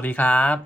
วัสดีครับ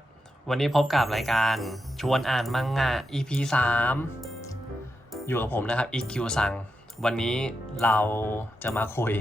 วันนี้พบกับรายการชวนอ่านมังงะ EP 3 อยู่กับผมนะครับ EQ ซัง วันนี้เราจะมาคุย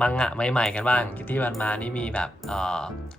มังงะใหม่ๆกันบ้างที่ผ่านมานี่มีแบบ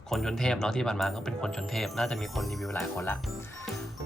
คนชนเทพเนาะที่ผ่านมาก็เป็นคนชนเทพ น่าจะมีคนรีวิวหลายคนละ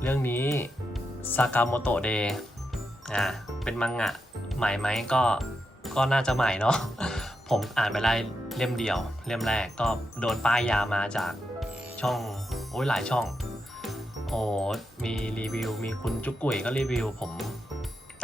เรื่องนี้ซากาโมโตะเดย์อะเป็นมังงะใหม่ไหมก็ก็น่าจะใหม่เนาะผมอ่านไปได้เล่มเดียว เล่มแรกก็โดนป้ายยามาจาก ช่อง โอ้ยหลายช่อง โอ้มีรีวิว มีคุณจุกกุยก็รีวิว ผม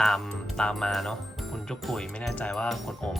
ตามตามมาเนาะคุณจุกกุยไม่แน่ใจว่าคุณอม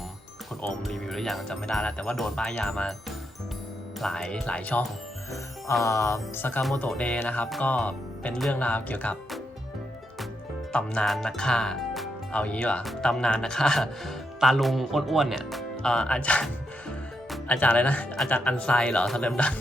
คุณอมรีวิวหรือยังจำไม่ได้แล้วแต่ว่าโดนป้ายยามาหลายหลายช่องเอ่อสากาโมโตเดย์นะครับ ก็เป็นเรื่องราวเกี่ยวกับตำนานนักฆ่า เอางี้ดีกว่ะตำนานนักฆ่าตาลุงอ้วนๆเนี่ยเอ่ออาจารย์อาจารย์อะไรนะ อาจารย์อันไซเหรอทำเลมดัง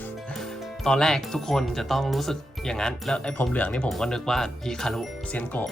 ตอนแรกทุกคนจะต้องรู้สึกอย่างนั้น แล้วไอ้ผมเหลืองนี่ผมก็นึกว่าฮีคารุเซียนโกะ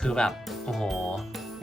คือแบบ โอ้โห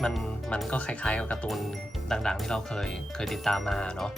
มันมันก็คล้ายๆกับการ์ตูนดังๆ ที่เราเคยเคยติดตามมาเนาะ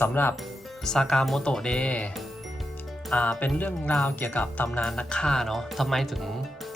สำหรับซากาโมโตะเดอ่าเป็นเรื่องราวเกี่ยวกับตำนานนักฆ่าเนาะทำไมถึง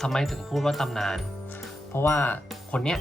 ทำไมถึงพูดว่าตำนาน เพราะว่าคนเนี้ย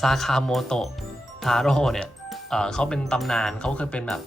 ซาคาโมโตะทาโร่เนี่ยเเขาเป็นตำนานเขาเคยเป็นแบบ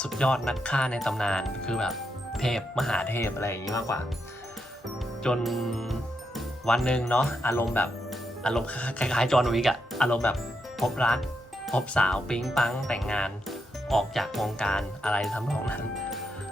สุดยอดนักฆ่าในตำนานคือแบบเทพมหาเทพอะไรอย่างนี้มากกว่า จนวันหนึ่งเนาะอารมณ์แบบอารมณ์คล้ายๆจอห์นวิกอะอารมณ์แบบพบรัก พบสาวปิ๊งปังแต่งงานออกจากวงการอะไรทำนองนั้น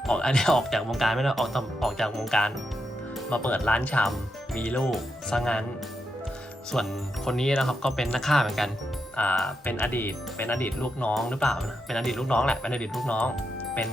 ออกอันนี้ออกจากวงการไม่ได้ออกออกจากวงการมาเปิดร้านชำมีลูกซะงั้น ส่วนคนนี้นะครับก็เป็นนักฆ่าเหมือนกัน อ่าเป็นอดีต เป็นอดีตลูกน้องหรือเปล่านะเป็นอดีตลูกน้องแหละเป็นอดีตลูกน้อง เป็น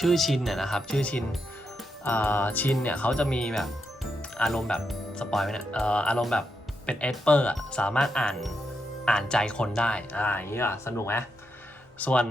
ชื่อชินเนี่ยนะครับ ชื่อชินอ่าชินเนี่ยเขาจะมีแบบอารมณ์แบบสปอยไหมเนี่ยเอ่ออารมณ์แบบเป็นเอสเปอร์สามารถอ่านอ่านใจคนได้อ่าอย่างนี้อะสนุกไหมส่วน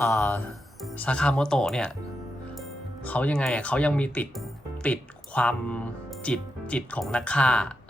อ่าซาคาโมโตะเนี่ยเขายังไงเขายังมีติดติดความจิตจิตของนักฆ่า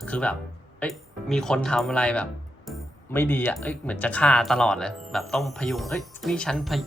คือแบบเอ้ยมีคนทำอะไรแบบ ไม่ดีอะเอ้ยเหมือนจะฆ่าตลอดเลย แบบต้องพยุงเอ้ยนี่ฉันพย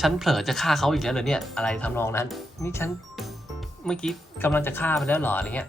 ฉันเผลอจะฆ่าเขาอีกแล้วเหรอเนี่ยอะไรทำนองนั้น นี่ฉันเมื่อกี้กำลังจะฆ่าไปแล้วหรออะไรเงี้ย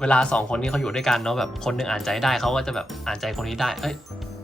เวลาสองคนนี้เขาอยู่ด้วยกันเนาะแบบคนหนึ่งอ่านใจได้เขาก็จะแบบอ่านใจคนนี้ได้ เอ้ย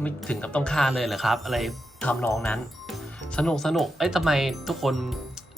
ไม่ถึงกับต้องฆ่าเลยเหรอครับ อะไรทำนองนั้น สนุกสนุกเอ้ยทำไมทุกคน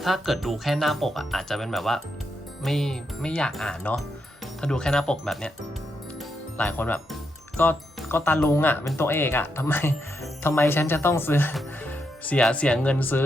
ถ้าเกิดดูแค่หน้าปกอะอาจจะเป็นแบบว่าไม่ไม่อยากอ่านเนาะถ้าดูแค่หน้าปกแบบเนี้ยหลายคนแบบก็ ก็ตาลุงอะ่ะเป็นตัวเอกอะ่ะทำไมทำไมฉันจะต้องซื้อเสียเสียเงินซื้อ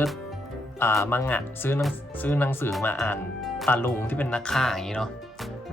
อ่ามังงะซื้อนังซื้อหนังสือมาอ่านตาลุงที่เป็นนักฆ่าอย่างนี้เนาะ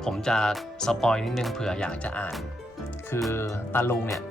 ผมจะสปอยนิดนึงเผื่ออยากจะอ่าน คือตาลุงเนี่ย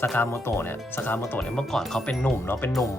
สกาโมโตะเนี่ยสกาโมโตะเนี่ยเมื่อก่อนเขาเป็นหนุ่มเนาะเป็นหนุ่ม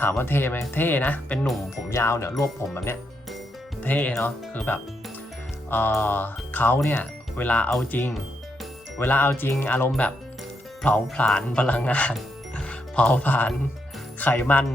ถามว่าเท่ไหมเท่นะเป็นหนุ่มผมยาวเนี่ยรวบผมแบบเนี้ยเท่เนาะคือแบบเออเขาเนี่ยเวลาเอาจริง เวลาเอาจริงอารมณ์แบบเผาผลาญพลังงาน เผาผลาญไขมัน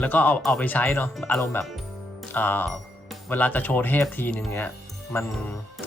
แล้วก็เอาเอาไปใช้เนาะอารมณ์แบบเเวลาจะโชว์เทพทีหนึ่งเนี่ยมัน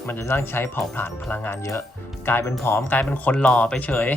มันจะต้องใช้เผาผลาญพลังงานเยอะ กลายเป็นผอมกลายเป็นคนหล่อไปเฉย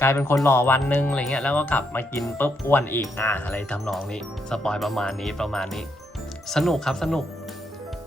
กลายเป็นคนหล่อวันหนึงอะไรเงี้ยแล้วก็กลับมากินปุ๊บอ้วนอีกอะอะไรทำนองนี้สปอยประมาณนี้ประมาณนี้ สนุกครับสนุก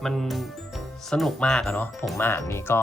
มันสนุกมากอะเนาะผมอ่านนี่ก็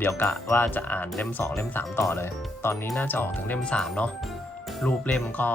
เดี๋ยวกะว่าจะอ่านเล่ม 2 เล่ม 3 ต่อเลย ตอนนี้น่าจะออกถึงเล่ม 3 เนาะรูปเล่มก็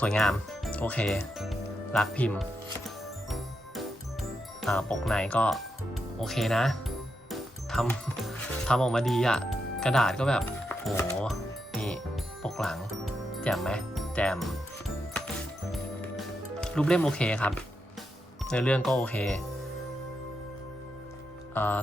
สวยงาม โอเค รักพิมพ์อ่าปกในก็โอเคนะทำทำออกมาดีอะกระดาษก็แบบโหนี่ปกหลัง แจ่มไหมแจ่มรูปเล่มโอเคครับในเรื่องก็โอเค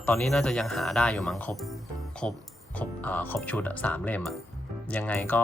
ตอนนี้น่าจะยังหาได้อยู่มั้งครบครบครบครบชุดสามเล่มอะยังไงก็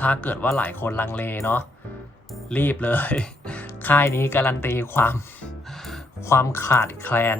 ถ้าเกิดว่าหลายคนลังเลเนาะรีบเลย ค่ายนี้การันตีความความขาดแคลน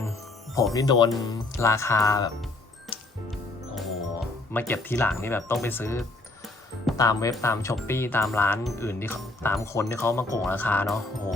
ผมนี่โดนราคาแบบโอ้มาเก็บทีหลังนี่แบบต้องไปซื้อตามเว็บตามช้อปปีตามร้านอื่นที่ตามคนที่เขามาโกงราคาเนาะโอ้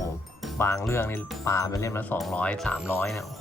บางเรื่องนี่ปลาไปเล่มละสองร้อยสามร้อยเนี่ยโอ้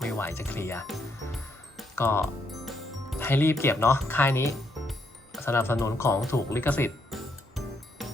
ไม่ไหวจะเคลียร์ก็ให้รีบเก็บเนาะค่ายนี้สนับสนุนของถูกลิขสิทธิ์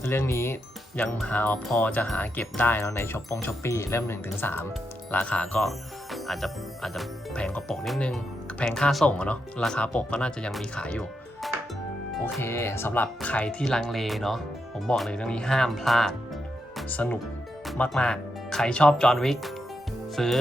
เรื่องนี้ยังหาพอจะหาเก็บได้เนอะในช้อปปงช้อปปี้เล่ม1นถึงสราคาก็อาจจะอาจจะแพงกว่าปกนิดนึง แพงค่าส่งอะเนาะราคาปกก็น่าจะยังมีขายอยู่ โอเคสำหรับใครที่ลังเลเนาะผมบอกเลยเรื่องนี้ห้ามพลาด สนุกมาก ๆ ใครชอบจอห์นวิกซื้อ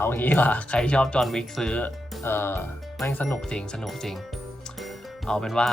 เอางี้ดีกว่าใครชอบจอห์นวิกซื้อ เออแม่งสนุกจริงสนุกจริง เอาเป็นว่า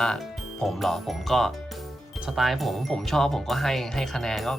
ผมหรอผมก็สไตล์ผมผมชอบผมก็ให้ให้คะแนนก็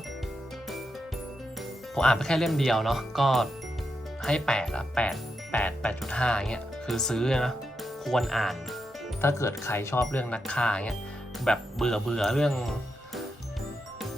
ผมอ่านไปแค่เล่มเดียวเนาะก็ให้แปดอะแปดแปดแปดจุดห้าเงี้ยคือซื้อนะควรอ่าน ถ้าเกิดใครชอบเรื่องนักฆ่าเงี้ยแบบเบื่อเบื่อเรื่อง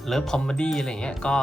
เลิฟคอมเมดี้อะไรเงี้ยก็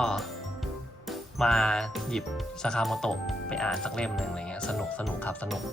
มาหยิบสคาโมโตะไปอ่านสักเล่มหนึ่งอะไรเงี้ยสนุกสนุกครับสนุก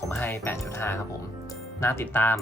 ผมให้ 8.5 ครับผม น่าติดตาม